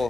Hey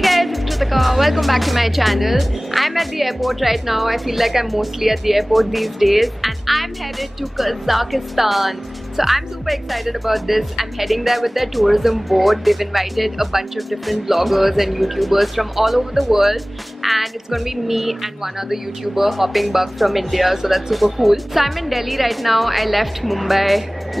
guys, it's Kritika. Welcome back to my channel. I'm at the airport right now. I feel like I'm mostly at the airport these days and I'm headed to Kazakhstan. So I'm super excited about this. I'm heading there with their tourism board. They've invited a bunch of different bloggers and YouTubers from all over the world and it's gonna be me and one other YouTuber hopping bug from India so that's super cool. So I'm in Delhi right now. I left Mumbai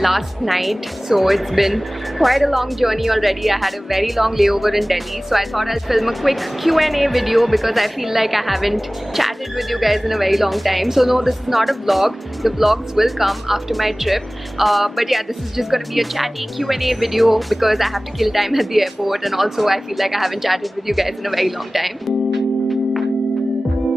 last night so it's been quite a long journey already. I had a very long layover in Delhi so I thought I'll film a quick Q&A video because I feel like I haven't chatted with you guys in a very long time. So no, this is not a vlog. The vlogs will come after my trip. Uh, Uh, but yeah, this is just gonna be a chatty Q&A video because I have to kill time at the airport and also I feel like I haven't chatted with you guys in a very long time.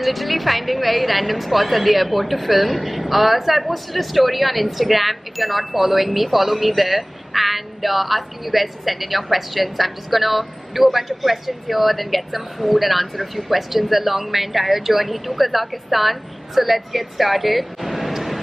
I'm literally finding very random spots at the airport to film. Uh, so I posted a story on Instagram. If you're not following me, follow me there. And uh, asking you guys to send in your questions. I'm just gonna do a bunch of questions here, then get some food and answer a few questions along my entire journey to Kazakhstan. So let's get started.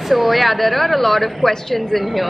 So yeah, there are a lot of questions in here.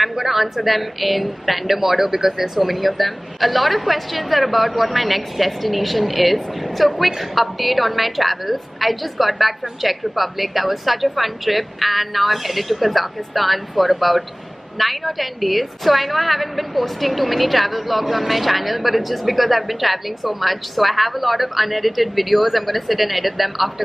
I'm gonna answer them in random order because there's so many of them. A lot of questions are about what my next destination is. So quick update on my travels. I just got back from Czech Republic. That was such a fun trip and now I'm headed to Kazakhstan for about 9 or 10 days. So I know I haven't been posting too many travel vlogs on my channel but it's just because I've been traveling so much. So I have a lot of unedited videos. I'm gonna sit and edit them after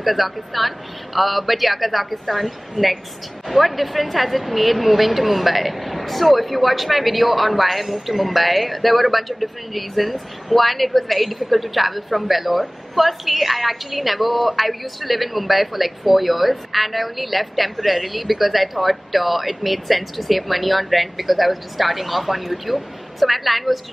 Kazakhstan. Uh, but yeah, Kazakhstan next. What difference has it made moving to Mumbai? So if you watch my video on why I moved to Mumbai, there were a bunch of different reasons. One, it was very difficult to travel from Vellore. Firstly, I actually never, I used to live in Mumbai for like four years and I only left temporarily because I thought uh, it made sense to save money on rent because I was just starting off on YouTube. So my plan was to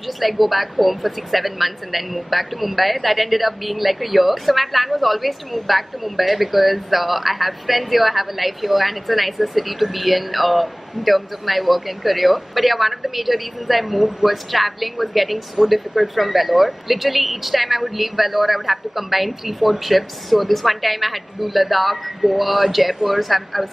just like go back home for six, seven months and then move back to Mumbai. That ended up being like a year. So my plan was always to move back to Mumbai because uh, I have friends here, I have a life here and it's a nicer city to be in uh, in terms of my work and career. But yeah, one of the major reasons I moved was traveling was getting so difficult from Vellore. Literally each time I would leave Vellore, I would have to combine three, four trips. So this one time I had to do Ladakh, Goa, Jaipur. So I was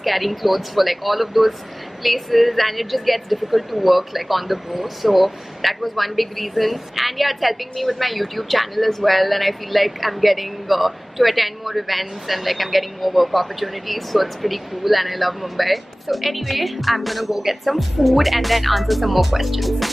carrying clothes for like all of those places and it just gets difficult to work like on the go so that was one big reason. And yeah it's helping me with my youtube channel as well and i feel like i'm getting uh, to attend more events and like i'm getting more work opportunities so it's pretty cool and i love mumbai. So anyway i'm gonna go get some food and then answer some more questions.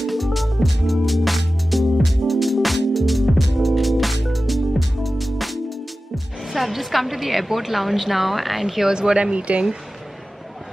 So i've just come to the airport lounge now and here's what i'm eating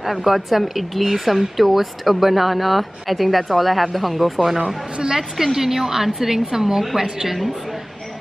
I've got some idli, some toast, a banana. I think that's all I have the hunger for now. So let's continue answering some more questions.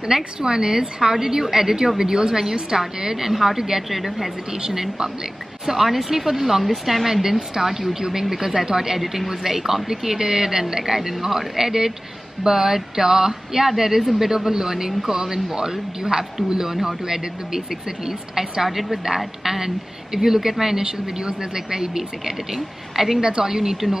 The next one is how did you edit your videos when you started and how to get rid of hesitation in public? So honestly for the longest time I didn't start YouTubing because I thought editing was very complicated and like I didn't know how to edit but uh, yeah there is a bit of a learning curve involved. You have to learn how to edit the basics at least. I started with that. And if you look at my initial videos there's like very basic editing. I think that's all you need to know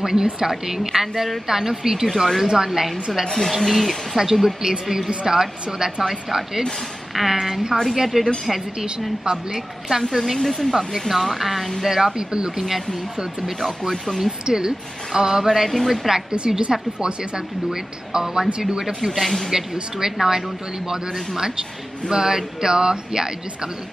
when you're starting. And there are a ton of free tutorials online. So that's literally such a good place for you to start. So that's how I started. And how to get rid of hesitation in public. So I'm filming this in public now. And there are people looking at me. So it's a bit awkward for me still. Uh, but I think with practice you just have to force yourself to do it. Uh, once you do it a few times you get used to it. Now I don't really bother as much but uh, yeah it just comes with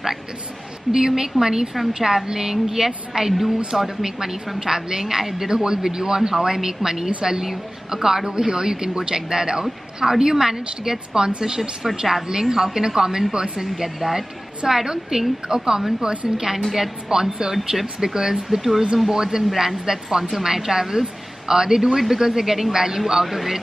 practice. Do you make money from traveling? Yes, I do sort of make money from traveling. I did a whole video on how I make money, so I'll leave a card over here. You can go check that out. How do you manage to get sponsorships for traveling? How can a common person get that? So I don't think a common person can get sponsored trips because the tourism boards and brands that sponsor my travels uh, they do it because they're getting value out of it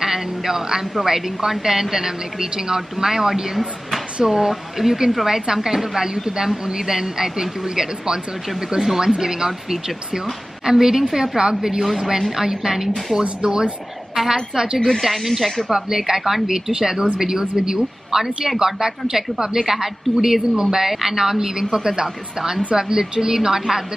and uh, I'm providing content and I'm like reaching out to my audience so if you can provide some kind of value to them only then I think you will get a sponsored trip because no one's giving out free trips here. I'm waiting for your Prague videos. When are you planning to post those? I had such a good time in Czech Republic. I can't wait to share those videos with you. Honestly, I got back from Czech Republic. I had two days in Mumbai and now I'm leaving for Kazakhstan. So I've literally not had the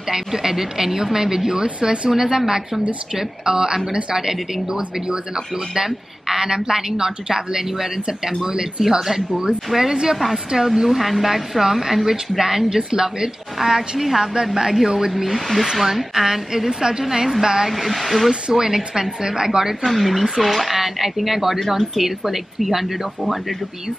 time to edit any of my videos. So as soon as I'm back from this trip, uh, I'm gonna start editing those videos and upload them. And I'm planning not to travel anywhere in September. Let's see how that goes. Where is your pastel blue handbag from and which brand? Just love it. I actually have that bag here with me, this one. And it is such a nice bag. It, it was so inexpensive. I got it from Miniso and I think I got it on sale for like 300 or 400 rupees.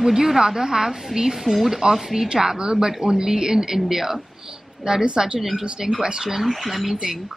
Would you rather have free food or free travel but only in India? That is such an interesting question. Let me think.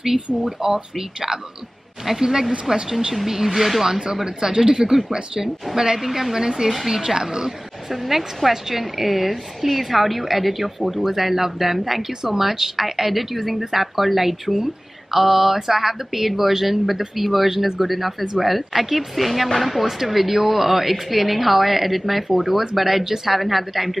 Free food or free travel? I feel like this question should be easier to answer, but it's such a difficult question. But I think I'm gonna say free travel. So the next question is, please, how do you edit your photos? I love them. Thank you so much. I edit using this app called Lightroom. Uh, so I have the paid version, but the free version is good enough as well. I keep saying I'm gonna post a video uh, explaining how I edit my photos, but I just haven't had the time to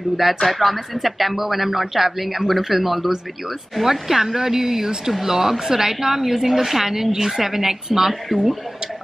do that. So I promise in September when I'm not traveling, I'm gonna film all those videos. What camera do you use to vlog? So right now I'm using the Canon G7X Mark II.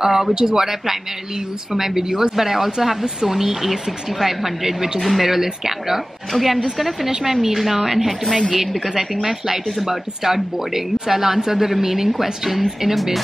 Uh, which is what I primarily use for my videos but I also have the Sony a6500 which is a mirrorless camera. Okay I'm just gonna finish my meal now and head to my gate because I think my flight is about to start boarding so I'll answer the remaining questions in a bit.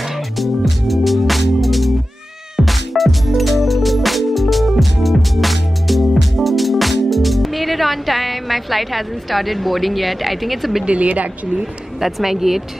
Made it on time. My flight hasn't started boarding yet. I think it's a bit delayed actually. That's my gate.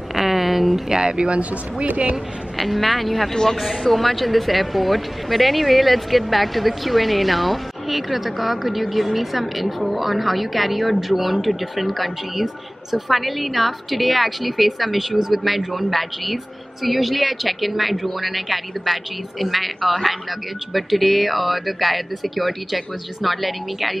And yeah, everyone's just waiting and man you have to walk so much in this airport but anyway let's get back to the Q&A now Hey Kritika, could you give me some info on how you carry your drone to different countries? So funnily enough, today I actually faced some issues with my drone batteries. So usually I check in my drone and I carry the batteries in my uh, hand luggage. But today uh, the guy at the security check was just not letting me carry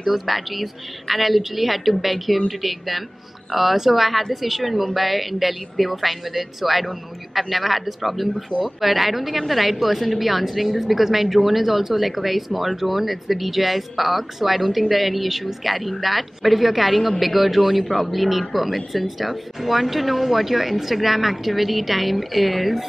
those batteries and I literally had to beg him to take them. Uh, so I had this issue in Mumbai, in Delhi, they were fine with it. So I don't know. I've never had this problem before. But I don't think I'm the right person to be answering this because my drone is also like a very small drone. It's the DJI Spark. So I don't think there are any issues carrying that. But if you're carrying a bigger drone, you probably need permits and stuff. Want to know what your Instagram activity time is?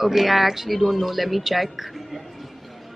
Okay, I actually don't know. Let me check.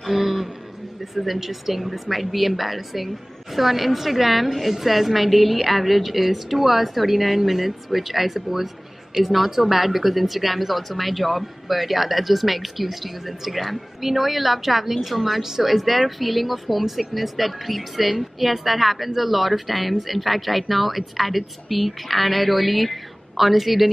Mm, this is interesting. This might be embarrassing. So on Instagram, it says my daily average is 2 hours 39 minutes, which I suppose is not so bad because Instagram is also my job. But yeah, that's just my excuse to use Instagram. We know you love traveling so much, so is there a feeling of homesickness that creeps in? Yes, that happens a lot of times. In fact, right now it's at its peak, and I really honestly didn't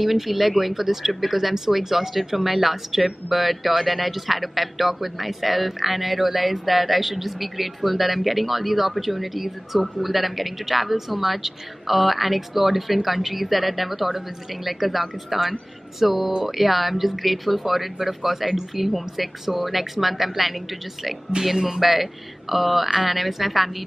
even feel like going for this trip because I'm so exhausted from my last trip but uh, then I just had a pep talk with myself and I realized that I should just be grateful that I'm getting all these opportunities. It's so cool that I'm getting to travel so much uh, and explore different countries that I'd never thought of visiting like Kazakhstan. So yeah I'm just grateful for it but of course I do feel homesick. So next month I'm planning to just like be in Mumbai uh, and I miss my family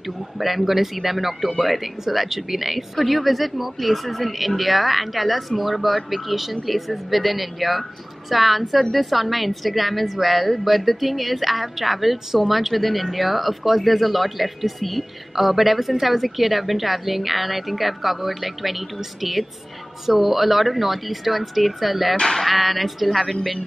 too but I'm gonna see them in October I think so that should be nice could you visit more places in India and tell us more about vacation places within India. So I answered this on my Instagram as well. But the thing is, I have traveled so much within India. Of course, there's a lot left to see. Uh, but ever since I was a kid, I've been traveling and I think I've covered like 22 states. So a lot of northeastern states are left and I still haven't been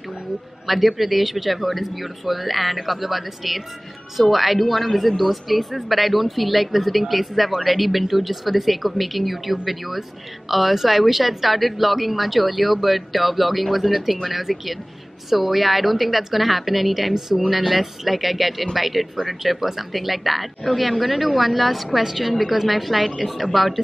to Madhya Pradesh, which I've heard is beautiful, and a couple of other states. So I do want to visit those places, but I don't feel like visiting places I've already been to just for the sake of making YouTube videos. Uh, so I wish I'd started vlogging much earlier, but uh, vlogging wasn't a thing when I was a kid. So yeah, I don't think that's gonna happen anytime soon unless like I get invited for a trip or something like that. Okay, I'm gonna do one last question because my flight is about to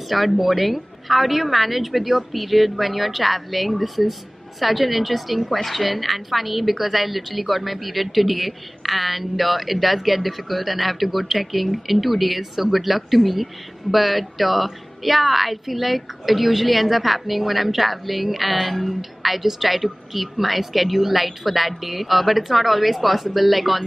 start boarding. How do you manage with your period when you're traveling? This is such an interesting question and funny because I literally got my period today and uh, it does get difficult and I have to go trekking in two days so good luck to me but uh, yeah i feel like it usually ends up happening when i'm traveling and i just try to keep my schedule light for that day. Uh, but it's not always possible like on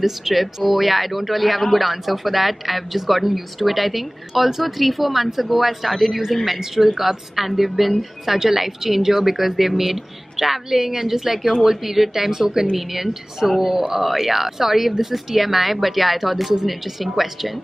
this trip. So yeah i don't really have a good answer for that. I've just gotten used to it i think. Also three four months ago i started using menstrual cups and they've been such a life changer because they've made traveling and just like your whole period time so convenient. So uh, yeah. Sorry if this is tmi but yeah i thought this was an interesting question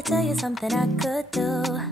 tell you something I could do.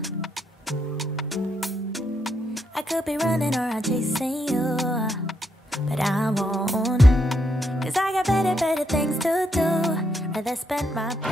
I could be running around chasing you. but I won't. Cause I got better, better things to do.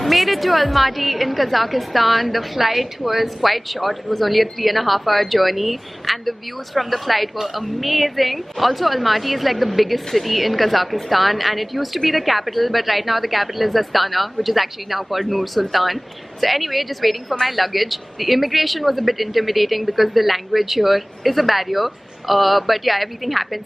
Made it to Almaty in Kazakhstan. The flight was quite short. It was only a three and a half hour journey and the views from the flight were amazing. Also Almaty is like the biggest city in Kazakhstan and it used to be the capital but right now the capital is Astana which is actually now called Nur Sultan. So anyway, just waiting for my luggage. The immigration was a bit intimidating because the language here is a barrier uh, but yeah, everything happened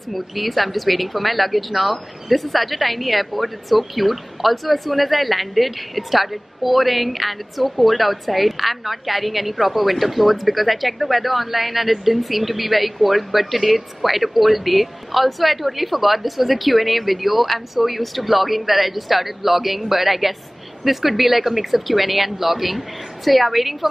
smoothly. So I'm just waiting for my luggage now. This is such a tiny airport. It's so cute. Also, as soon as I landed, it started pouring and it's so cold outside. I'm not carrying any proper winter clothes because I checked the weather online and it didn't seem to be very cold. But today it's quite a cold day. Also, I totally forgot this was a Q&A video. I'm so used to vlogging that I just started vlogging. But I guess this could be like a mix of Q&A and vlogging. So yeah, waiting for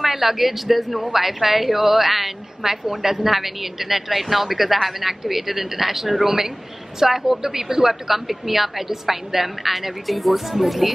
my luggage. There's no Wi-Fi here and my phone doesn't have any internet right now because I haven't activated international roaming. So I hope the people who have to come pick me up, I just find them and everything goes smoothly.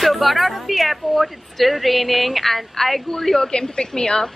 So got out of the airport, it's still raining and Aigul here came to pick me up.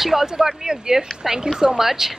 She also got me a gift, thank you so much.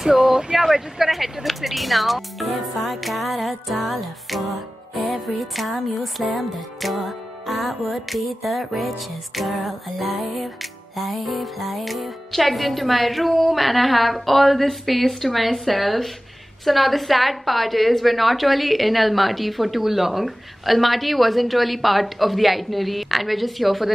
So yeah, we're just gonna head to the city now. If I got a dollar for every time you slam the door, I would be the richest girl alive. Life, life. Checked into my room and I have all this space to myself. So now the sad part is we're not really in Almaty for too long. Almaty wasn't really part of the itinerary and we're just here for the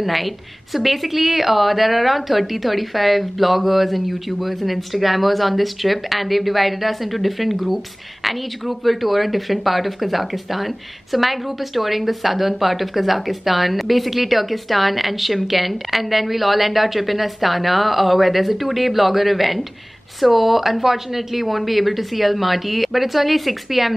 night. So basically uh, there are around 30-35 bloggers and YouTubers and Instagrammers on this trip and they've divided us into different groups and each group will tour a different part of Kazakhstan. So my group is touring the southern part of Kazakhstan, basically Turkestan and Shymkent and then we'll all end our trip in Astana uh, where there's a two-day blogger event so unfortunately won't be able to see Almaty but it's only 6 p.m.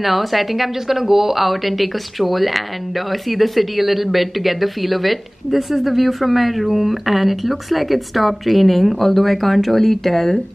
now so I think I'm just gonna go out and take a stroll and uh, see the city a little bit to get the feel of it. This is the view from my room and it looks like it stopped raining although I can't really tell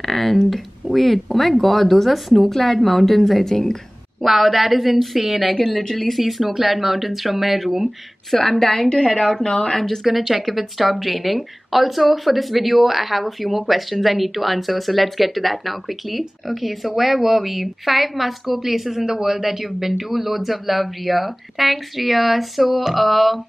and wait oh my god those are snow-clad mountains I think Wow, that is insane. I can literally see snow-clad mountains from my room. So I'm dying to head out now. I'm just gonna check if it stopped raining. Also, for this video, I have a few more questions I need to answer. So let's get to that now quickly. Okay, so where were we? Five must-go places in the world that you've been to. Loads of love, Ria. Thanks, Ria. So, uh,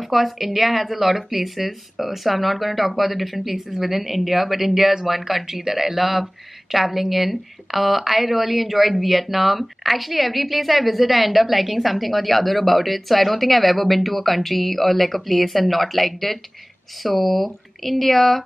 of course india has a lot of places uh, so i'm not going to talk about the different places within india but india is one country that i love traveling in. Uh, i really enjoyed vietnam. Actually every place i visit i end up liking something or the other about it so i don't think i've ever been to a country or like a place and not liked it. So india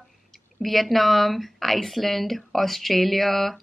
vietnam iceland australia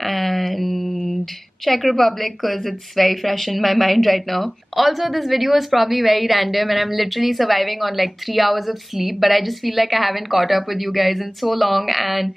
and Czech Republic because it's very fresh in my mind right now. Also, this video is probably very random and I'm literally surviving on like 3 hours of sleep but I just feel like I haven't caught up with you guys in so long and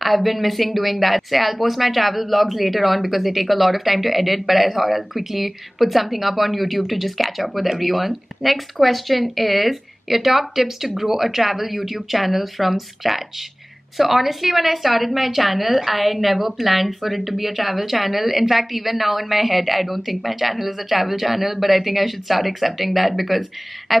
I've been missing doing that. So I'll post my travel vlogs later on because they take a lot of time to edit but I thought I'll quickly put something up on YouTube to just catch up with everyone. Next question is your top tips to grow a travel YouTube channel from scratch. So honestly, when I started my channel, I never planned for it to be a travel channel. In fact, even now in my head, I don't think my channel is a travel channel, but I think I should start accepting that because I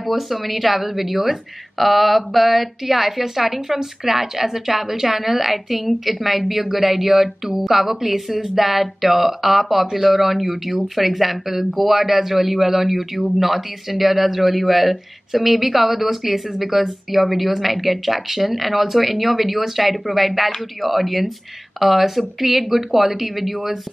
post so many travel videos. Uh, but yeah, if you're starting from scratch as a travel channel, I think it might be a good idea to cover places that uh, are popular on YouTube. For example, Goa does really well on YouTube, Northeast India does really well. So maybe cover those places because your videos might get traction. And also in your videos, try to provide value to your audience. Uh, so create good quality videos,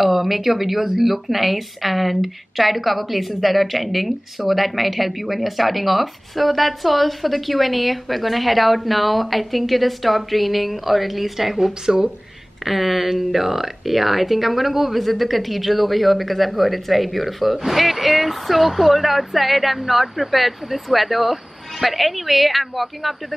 uh, make your videos look nice and try to cover places that are trending. So that might help you when you're starting off. So that's all for the Q&A We're gonna head out now. I think it has stopped raining or at least I hope so. And uh, yeah, I think I'm gonna go visit the cathedral over here because I've heard it's very beautiful. It is so cold outside. I'm not prepared for this weather. But anyway, I'm walking up to the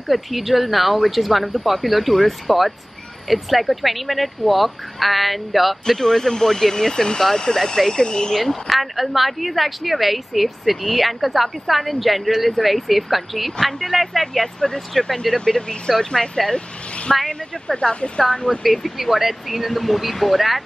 cathedral now, which is one of the popular tourist spots. It's like a 20 minute walk and uh, the tourism board gave me a SIM card so that's very convenient. And Almaty is actually a very safe city and Kazakhstan in general is a very safe country. Until I said yes for this trip and did a bit of research myself, my image of Kazakhstan was basically what I'd seen in the movie Borat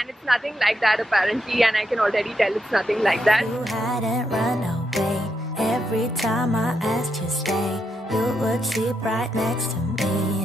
and it's nothing like that apparently and I can already tell it's nothing like that. You hadn't run away every time I asked you stay you would sleep right next to me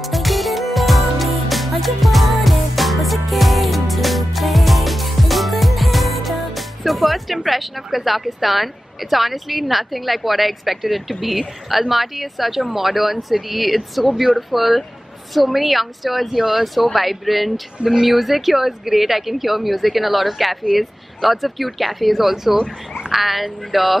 So first impression of Kazakhstan, it's honestly nothing like what I expected it to be. Almaty is such a modern city, it's so beautiful, so many youngsters here, so vibrant. The music here is great, I can hear music in a lot of cafes, lots of cute cafes also. And uh,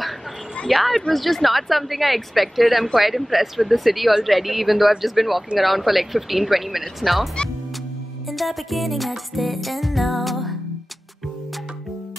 yeah, it was just not something I expected. I'm quite impressed with the city already, even though I've just been walking around for like 15-20 minutes now. In the beginning I just didn't know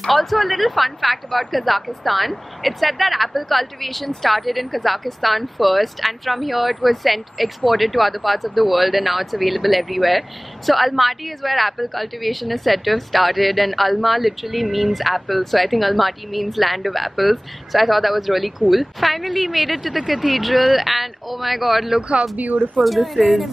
also, a little fun fact about Kazakhstan. It said that apple cultivation started in Kazakhstan first and from here it was sent exported to other parts of the world and now it's available everywhere. So Almaty is where apple cultivation is said to have started and Alma literally means apple. So I think Almaty means land of apples. So I thought that was really cool. Finally made it to the cathedral and oh my god, look how beautiful this is.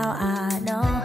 Now I know.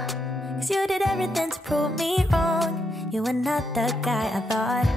Cause you did everything to prove me wrong. You were not the guy I thought.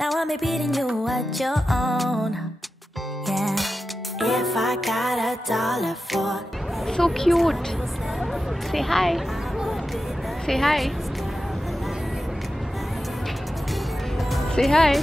Now I'm beating you at your own. Yeah. If I got a dollar for So cute. Say hi. Say hi. Say hi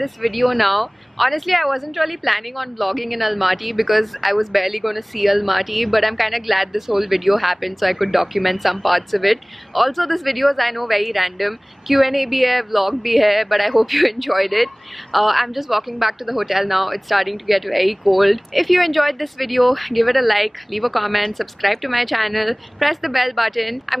this video now. Honestly, I wasn't really planning on vlogging in Almaty because I was barely going to see Almaty but I'm kind of glad this whole video happened so I could document some parts of it. Also, this video is I know very random. Q&A bhi hai, vlog bhi hai but I hope you enjoyed it. Uh, I'm just walking back to the hotel now. It's starting to get very cold. If you enjoyed this video, give it a like, leave a comment, subscribe to my channel, press the bell button. I'm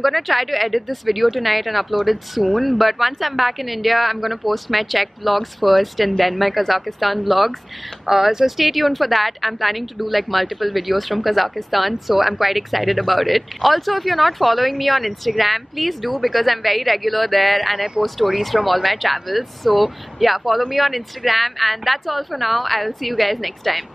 gonna try to edit this video tonight and upload it soon but once I'm back in India, I'm gonna post my Czech vlogs first and then my Kazakhstan Kazakhstan vlogs. Uh, so stay tuned for that. I'm planning to do like multiple videos from Kazakhstan. So I'm quite excited about it. Also, if you're not following me on Instagram, please do because I'm very regular there and I post stories from all my travels. So yeah, follow me on Instagram. And that's all for now. I'll see you guys next time.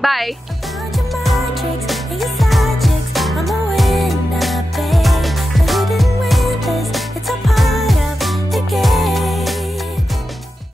Bye.